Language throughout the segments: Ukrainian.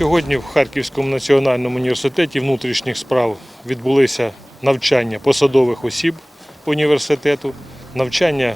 Сьогодні в Харківському національному університеті внутрішніх справ відбулися навчання посадових осіб університету, навчання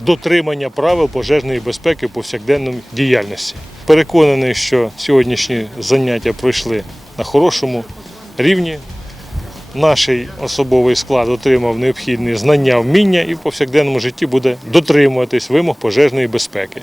дотримання правил пожежної безпеки в повсякденній діяльності. Переконаний, що сьогоднішні заняття пройшли на хорошому рівні. Наш особовий склад отримав необхідні знання, вміння і в повсякденному житті буде дотримуватись вимог пожежної безпеки.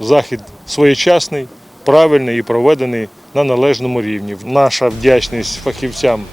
Захід своєчасний, правильний і проведений на належному рівні. Наша вдячність фахівцям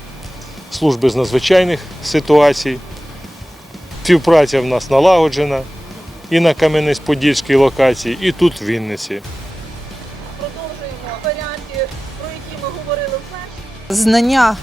служби з надзвичайних ситуацій. Співпраця в нас налагоджена і на Кам'янець-Подільській локації, і тут в Вінниці. Продовжуємо варіанти, про які ми говорили вперше. знання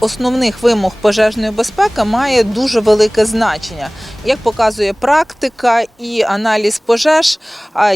основних вимог пожежної безпеки має дуже велике значення. Як показує практика і аналіз пожеж,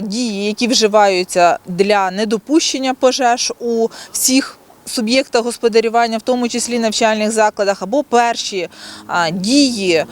дії, які вживаються для недопущення пожеж у всіх. Суб'єктах господарювання, в тому числі навчальних закладах, або перші дії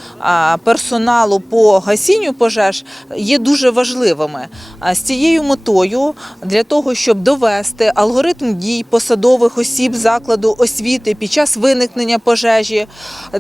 персоналу по гасінню пожеж є дуже важливими. З цією метою для того, щоб довести алгоритм дій посадових осіб закладу освіти під час виникнення пожежі,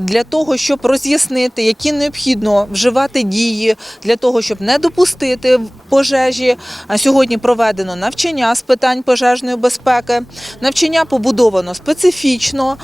для того, щоб роз'яснити, які необхідно вживати дії для того, щоб не допустити пожежі. Сьогодні проведено навчання з питань пожежної безпеки. Навчання побудовано специфічно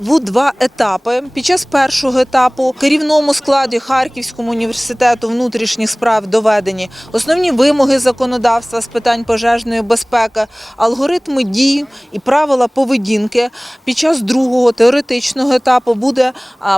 в два етапи. Під час першого етапу керівному складі Харківському університету внутрішніх справ доведені основні вимоги законодавства з питань пожежної безпеки, алгоритми дій і правила поведінки. Під час другого теоретичного етапу буде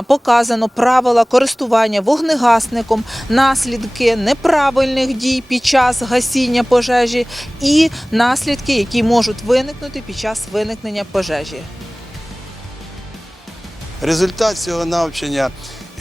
показано правила користування вогнегасником, наслідки неправильних дій під час гасіння пожежі і наслідки, які можуть виникнути під час виникнення пожежі. Результат цього навчання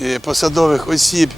е, посадових осіб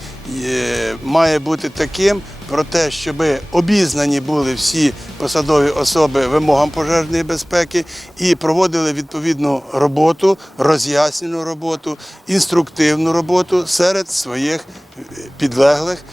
е, має бути таким про те, щоб обізнані були всі посадові особи вимогам пожежної безпеки і проводили відповідну роботу, роз'яснену роботу, інструктивну роботу серед своїх е, підлеглих,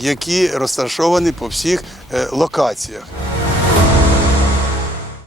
які розташовані по всіх локаціях.